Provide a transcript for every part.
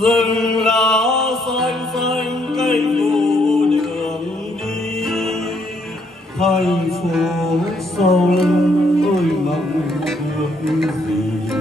rừng lá xanh xanh, cây phủ đường đi. Thành phố sông tôi mong ước gì.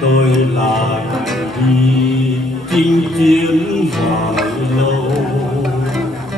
Tôi là người đi chinh chiến dài lâu.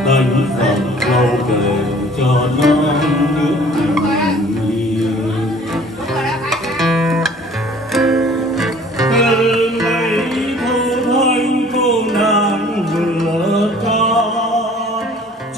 Đánh giặc lâu bền cho non nước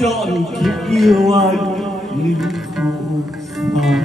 chọn kiếp yêu anh như phụ xa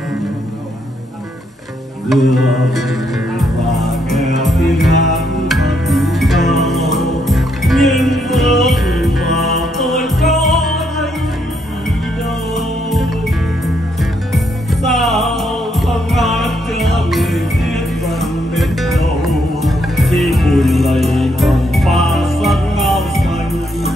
người và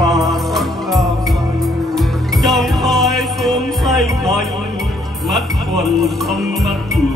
và sắc cao xanh trong khói xuống xanh lạnh mắt quần thâm mắt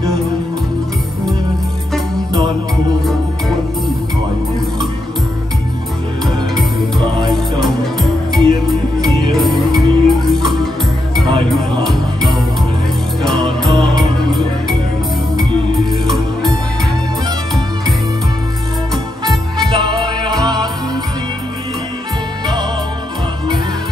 No.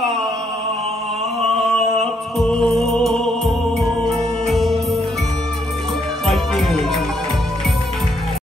Oh.